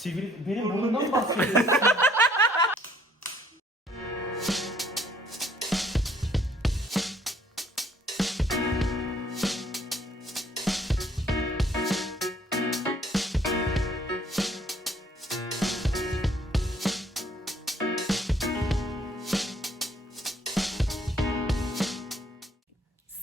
Sivri, benim burnumdan mı bahsediyorsun?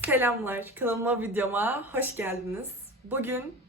Selamlar, kanalıma videoma hoş geldiniz. Bugün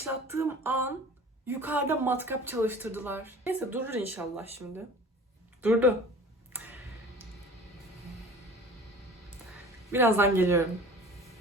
başlattığım an yukarıda matkap çalıştırdılar. Neyse durur inşallah şimdi. Durdu. Birazdan geliyorum.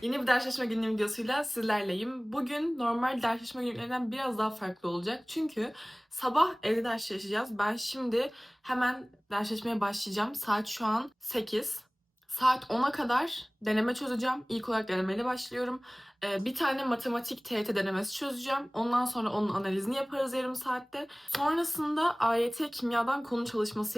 Yeni bir ders çalışma günlüğü videosuyla sizlerleyim. Bugün normal ders çalışma günlüklerinden biraz daha farklı olacak. Çünkü sabah evde ders çalışacağız. Ben şimdi hemen ders çalışmaya başlayacağım. Saat şu an 8. Saat 10'a kadar deneme çözeceğim. İlk olarak denemeyle başlıyorum. Ee, bir tane matematik TYT denemesi çözeceğim. Ondan sonra onun analizini yaparız yarım saatte. Sonrasında AYT kimyadan konu çalışması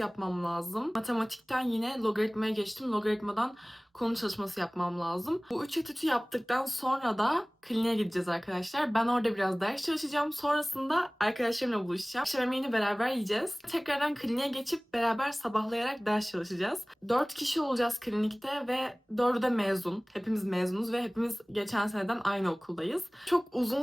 yapmam lazım. Matematikten yine logaritmaya geçtim. Logaritmadan konu çalışması yapmam lazım. Bu üç etütü yaptıktan sonra da kliniğe gideceğiz arkadaşlar. Ben orada biraz ders çalışacağım. Sonrasında arkadaşlarımla buluşacağım. Akşam yemeğini beraber yiyeceğiz. Tekrardan kliniğe geçip beraber sabahlayarak ders çalışacağız. Dört kişi olacağız klinikte ve dördü de mezun. Hepimiz mezunuz ve hepimiz geçen seneden aynı okuldayız. Çok uzun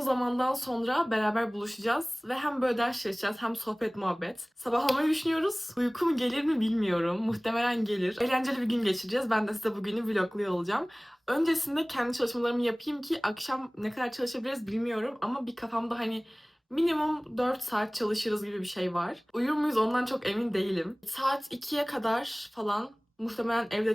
zamandan sonra beraber buluşacağız ve hem böyle ders çalışacağız hem sohbet muhabbet. Sabahlamayı düşünüyoruz. Uykum gelir mi bilmiyorum. Muhtemelen gelir. Eğlenceli bir gün geçireceğiz. Ben de size bugünü vlogluyor olacağım. Öncesinde kendi çalışmalarımı yapayım ki akşam ne kadar çalışabiliriz bilmiyorum ama bir kafamda hani minimum 4 saat çalışırız gibi bir şey var. Uyur muyuz ondan çok emin değilim. Saat 2'ye kadar falan muhtemelen evde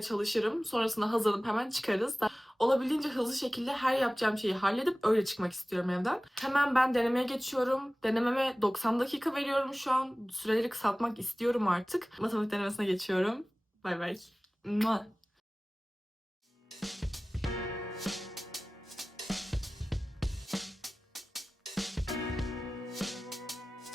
çalışırım. Sonrasında hazırlanıp hemen çıkarız. Da olabildiğince hızlı şekilde her yapacağım şeyi halledip öyle çıkmak istiyorum evden. Hemen ben denemeye geçiyorum. Denememe 90 dakika veriyorum şu an. Süreleri kısaltmak istiyorum artık. Matematik denemesine geçiyorum. Bay bay. Mua.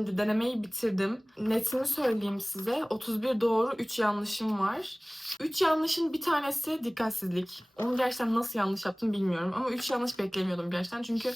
Şimdi denemeyi bitirdim. Netini söyleyeyim size. 31 doğru, 3 yanlışım var. 3 yanlışın bir tanesi dikkatsizlik. Onu gerçekten nasıl yanlış yaptım bilmiyorum. Ama 3 yanlış beklemiyordum gerçekten. Çünkü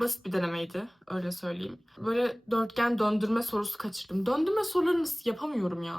basit bir denemeydi. Öyle söyleyeyim. Böyle dörtgen döndürme sorusu kaçırdım. Döndürme sorularını yapamıyorum ya.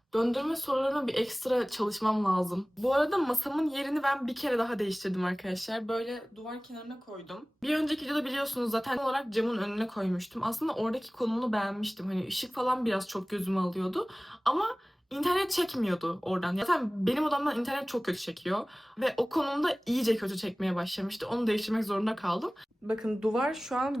Döndürme sorularına bir ekstra çalışmam lazım. Bu arada masamın yerini ben bir kere daha değiştirdim arkadaşlar. Böyle duvar kenarına koydum. Bir önceki videoda biliyorsunuz zaten olarak camın önüne koymuştum. Aslında oradaki konumunu beğenmiştim. Hani ışık falan biraz çok gözümü alıyordu. Ama internet çekmiyordu oradan. Zaten benim odamdan internet çok kötü çekiyor. Ve o konumda iyice kötü çekmeye başlamıştı. Onu değiştirmek zorunda kaldım. Bakın duvar şu an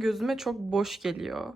gözüme çok boş geliyor.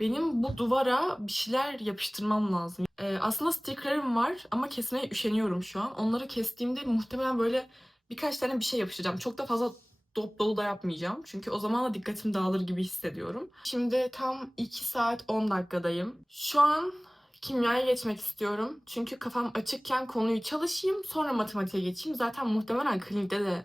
Benim bu duvara bir şeyler yapıştırmam lazım. Ee, aslında stickerlarım var ama kesmeye üşeniyorum şu an. Onları kestiğimde muhtemelen böyle birkaç tane bir şey yapıştıracağım. Çok da fazla dop dolu da yapmayacağım. Çünkü o zaman da dikkatim dağılır gibi hissediyorum. Şimdi tam 2 saat 10 dakikadayım. Şu an kimyaya geçmek istiyorum. Çünkü kafam açıkken konuyu çalışayım, sonra matematiğe geçeyim. Zaten muhtemelen klinikte de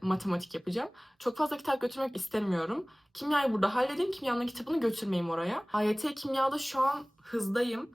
matematik yapacağım. Çok fazla kitap götürmek istemiyorum. Kimyayı burada halledeyim, kimyanın kitabını götürmeyeyim oraya. AYT kimyada şu an hızdayım.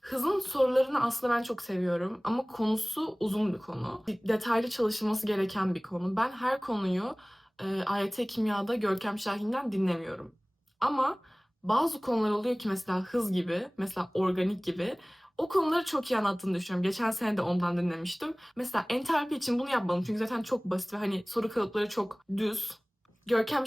Hızın sorularını aslında ben çok seviyorum ama konusu uzun bir konu. Detaylı çalışılması gereken bir konu. Ben her konuyu e, AYT kimyada Görkem Şahin'den dinlemiyorum. Ama bazı konular oluyor ki mesela hız gibi, mesela organik gibi O konuları çok iyi anlattığını düşünüyorum. Geçen sene de ondan dinlemiştim. Mesela entalpi için bunu yapmadım. Çünkü zaten çok basit ve hani soru kalıpları çok düz. Görkem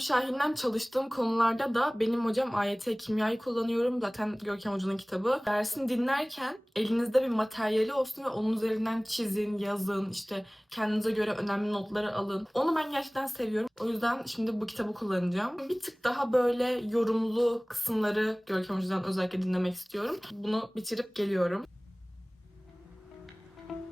Şahin'den çalıştığım konularda da benim hocam AYT kimyayı kullanıyorum. Zaten Görkem Hoca'nın kitabı. Dersini dinlerken elinizde bir materyali olsun ve onun üzerinden çizin, yazın, işte kendinize göre önemli notları alın. Onu ben gerçekten seviyorum. O yüzden şimdi bu kitabı kullanacağım. Bir tık daha böyle yorumlu kısımları Görkem Hoca'dan özellikle dinlemek istiyorum. Bunu bitirip geliyorum.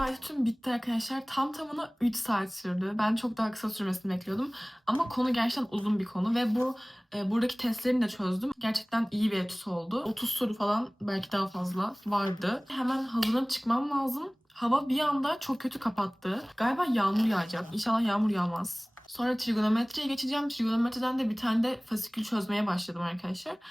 Kimya etütüm bitti arkadaşlar. Tam tamına 3 saat sürdü. Ben çok daha kısa sürmesini bekliyordum. Ama konu gerçekten uzun bir konu ve bu e, buradaki testlerini de çözdüm. Gerçekten iyi bir etüt oldu. 30 soru falan belki daha fazla vardı. Hemen hazırlanıp çıkmam lazım. Hava bir anda çok kötü kapattı. Galiba yağmur yağacak. İnşallah yağmur yağmaz. Sonra trigonometriye geçeceğim. Trigonometriden de bir tane de fasikül çözmeye başladım arkadaşlar.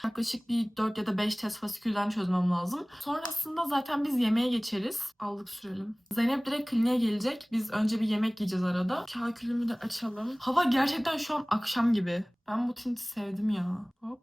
Yaklaşık bir 4 ya da 5 test fasikülden çözmem lazım. Sonrasında zaten biz yemeğe geçeriz. Aldık sürelim. Zeynep direkt kliniğe gelecek. Biz önce bir yemek yiyeceğiz arada. Kalkülümü de açalım. Hava gerçekten şu an akşam gibi. Ben bu tinti sevdim ya. Hop.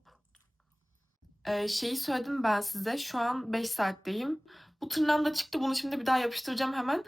Ee, şeyi söyledim ben size. Şu an 5 saatteyim. Bu tırnağım da çıktı. Bunu şimdi bir daha yapıştıracağım hemen.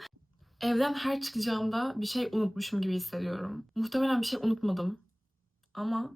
Evden her çıkacağımda bir şey unutmuşum gibi hissediyorum. Muhtemelen bir şey unutmadım. Ama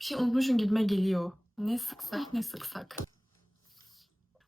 bir şey unutmuşum gibime geliyor. Ne sıksak ne sıksak.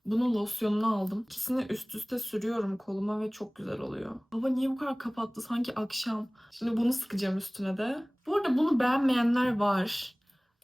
Bunun losyonunu aldım. İkisini üst üste sürüyorum koluma ve çok güzel oluyor. Hava niye bu kadar kapattı? Sanki akşam. Şimdi bunu sıkacağım üstüne de. Bu arada bunu beğenmeyenler var.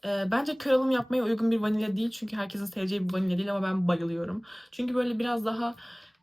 Ee, bence kralım yapmaya uygun bir vanilya değil. Çünkü herkesin seveceği bir vanilya değil ama ben bayılıyorum. Çünkü böyle biraz daha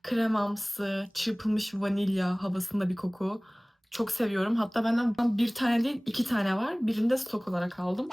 kremamsı, çırpılmış vanilya havasında bir koku. Çok seviyorum. Hatta benden bir tane değil iki tane var. Birini de stok olarak aldım.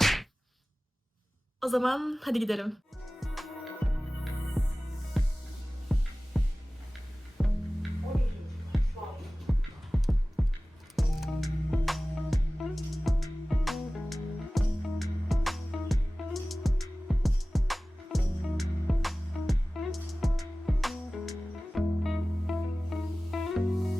O zaman hadi gidelim.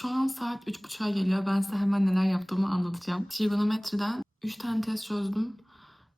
Şu an saat 3.30'a geliyor. Ben size hemen neler yaptığımı anlatacağım. Trigonometriden 3 tane test çözdüm.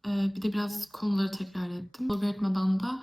Ee, bir de biraz konuları tekrar ettim. Logaritmadan da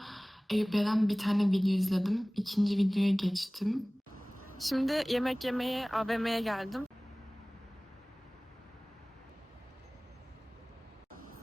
EYB'den bir tane video izledim. İkinci videoya geçtim. Şimdi yemek yemeye AVM'ye geldim.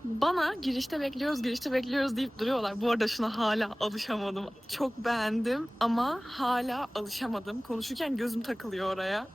Bana girişte bekliyoruz, girişte bekliyoruz deyip duruyorlar. Bu arada şuna hala alışamadım. Çok beğendim ama hala alışamadım. Konuşurken gözüm takılıyor oraya.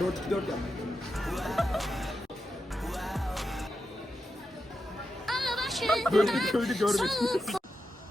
4-2-4 yap. Böyle bir köylü görmedim.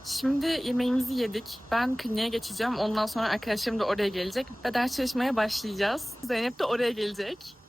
Şimdi yemeğimizi yedik. Ben kliniğe geçeceğim. Ondan sonra arkadaşlarım da oraya gelecek. Ve ders çalışmaya başlayacağız. Zeynep de oraya gelecek.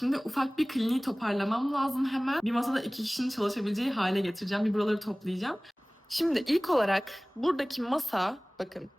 Şimdi ufak bir kliniği toparlamam lazım hemen. Bir masada iki kişinin çalışabileceği hale getireceğim. Bir buraları toplayacağım. Şimdi ilk olarak buradaki masa, bakın.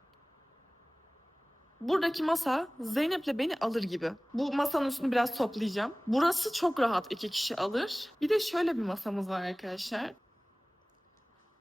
Buradaki masa Zeynep'le beni alır gibi. Bu masanın üstünü biraz toplayacağım. Burası çok rahat iki kişi alır. Bir de şöyle bir masamız var arkadaşlar.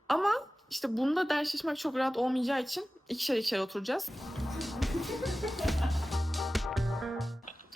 Ama işte bunda ders çalışmak çok rahat olmayacağı için ikişer ikişer oturacağız.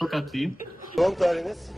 Tokatlıyım. Doğum tarihiniz?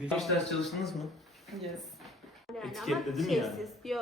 Beş ders çalıştınız mı? Yes. Yani Etiketledim ama ya. şeysiz. Yo.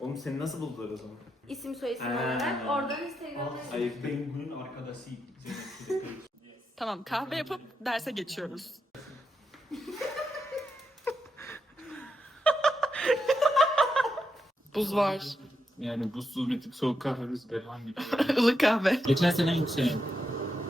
Oğlum seni nasıl buldular o zaman? İsim soy isim Ha. olarak oradan Instagram'dan Ayıp değil. Penguin'in arkadaşı Tamam kahve yapıp derse geçiyoruz. Buz var. Yani buzsuz bir tık soğuk kahvemiz Berhan gibi. Ilık kahve. Geçen sene sene.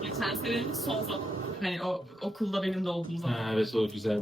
Geçen senenin son zamanı. Hani o okulda benim de olduğum zaman. Ha, evet o güzel.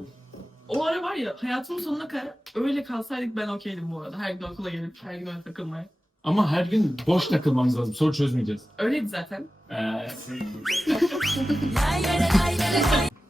O ara var ya hayatımın sonuna kadar öyle kalsaydık ben okeydim bu arada. Her gün okula gelip her gün öyle takılmaya. Ama her gün boş takılmamız lazım. Soru çözmeyeceğiz. Öyleydi zaten. Ee,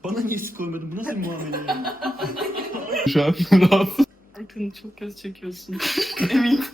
Bana niye sık koymadın? Bu nasıl bir muamele ya? şu an rahatsız. Arkını çok kötü çekiyorsun. Eminim.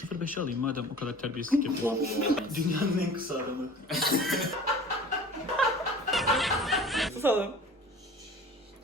0.5'i alayım madem o kadar terbiyesizlik yapıyor. Dünyanın en kısa adamı. Susalım.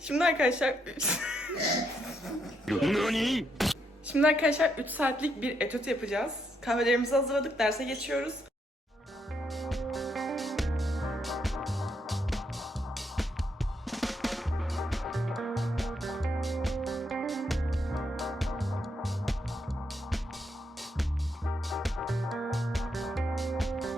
Şimdi arkadaşlar... Şimdi arkadaşlar 3 saatlik bir etüt yapacağız. Kahvelerimizi hazırladık, derse geçiyoruz.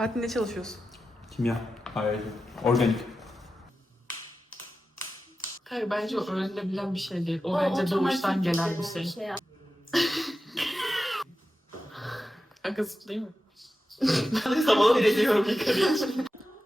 Fatih ne çalışıyorsun? Kimya. Hayır. Organik. Kanka bence o öğrenilebilen bir şey değil. O, O bence doğuştan gelen bir şey. ya. Kanka zıplayayım mı? Tamam geliyorum yukarıya.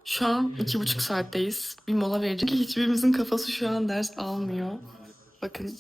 Şu an iki buçuk saatteyiz. Bir mola verecek. Hiçbirimizin kafası şu an ders almıyor. Bakın.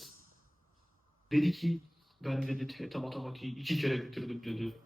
Dedi ki ben dedi TET matematiği iki kere bitirdim dedi.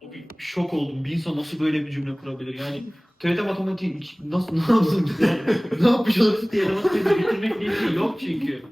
O bir şok oldum. Bir insan nasıl böyle bir cümle kurabilir? Yani TET matematiği nasıl ne yapsın yani, ne olursun TET matematiği bitirmek diye bir şey yok çünkü.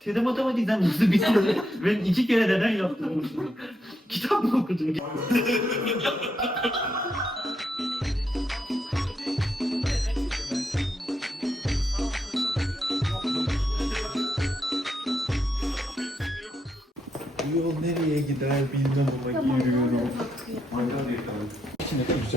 TET matematiğinden nasıl bitirdin? ben iki kere neden yaptım? Kitap mı okudun?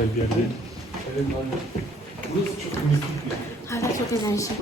güzel bir yer değil. Burası çok Hala çok enerji.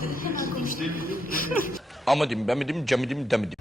Amadim, bemedim, demedim.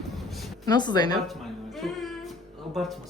Nasıl Zeynep? Abartma ya. Çok abartma.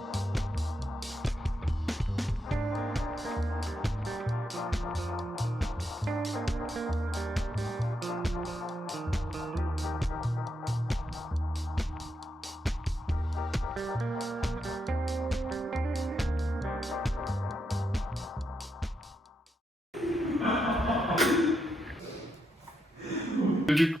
Çocuk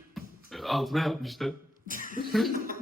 altına yapmıştı.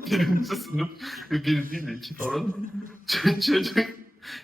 Birinci sınıf ve birisiyle iki falan. Çocuk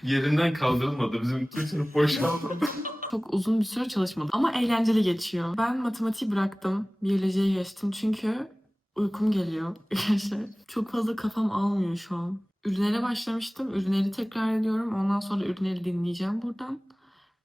yerinden kaldırılmadı. Bizim bütün sınıf boşaldı. Çok uzun bir süre çalışmadım ama eğlenceli geçiyor. Ben matematiği bıraktım. Biyolojiye geçtim çünkü uykum geliyor. Çok fazla kafam almıyor şu an. Ürünlere başlamıştım. Ürünleri tekrar ediyorum. Ondan sonra ürünleri dinleyeceğim buradan.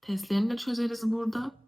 Testlerini de çözeriz burada.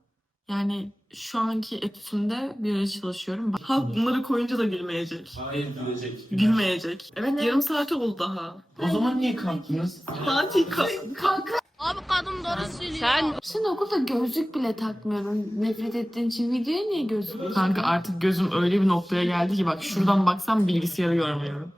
Yani şu anki etütümde biyoloji çalışıyorum. Halk bunları koyunca da gülmeyecek. Hayır gülecek. Gülmeyecek. Evet yarım saat oldu daha. O zaman niye kalktınız? Fatih kalk. Abi kadın doğru söylüyor. Sen sen okulda gözlük bile takmıyorum. Nefret ettiğin için videoya niye gözlük? Kanka artık gözüm öyle bir noktaya geldi ki bak şuradan baksam bilgisayarı görmüyorum.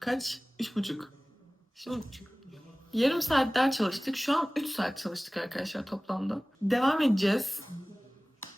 Kaç? Üç buçuk. Şimdi yarım saat daha çalıştık. Şu an üç saat çalıştık arkadaşlar toplamda. Devam edeceğiz.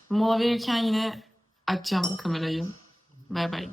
Mola verirken yine açacağım kamerayı. Bay bay.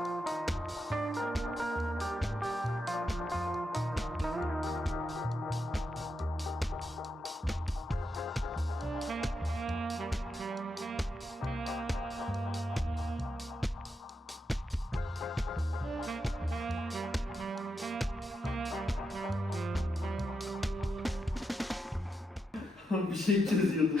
Bir şey çözüyordum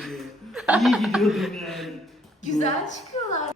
ya. İyi gidiyordum yani. Güzel çıkıyorlar.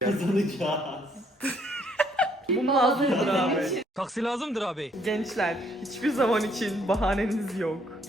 Kazanacağız. Bu lazımdır abi. Taksi lazımdır abi. Gençler hiçbir zaman için bahaneniz yok.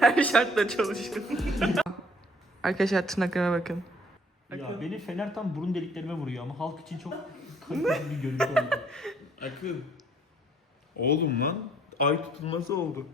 Her şartta çalışın. Arkadaşlar tırnaklarıma bakın. Ya beni fener tam burun deliklerime vuruyor ama halk için çok kaliteli bir görüntü oldu. Akın. Oğlum lan. Ay tutulması oldu.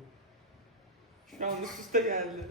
Şu an üst üste geldi.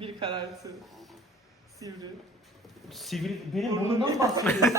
Bir karartı. Sivri. Sivri, benim burnumdan bahsediyorsun.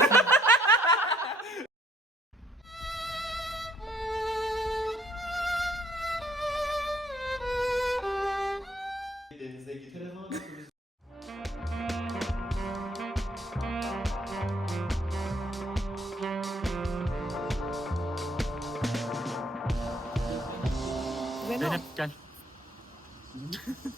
Zeynep gel.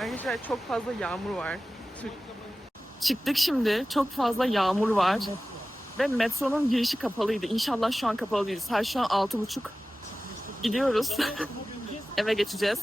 Arkadaşlar çok fazla yağmur var. Çıktık şimdi. Çok fazla yağmur var. Ve metronun girişi kapalıydı. İnşallah şu an kapalı değiliz. Her şu an altı buçuk. Gidiyoruz. Eve geçeceğiz.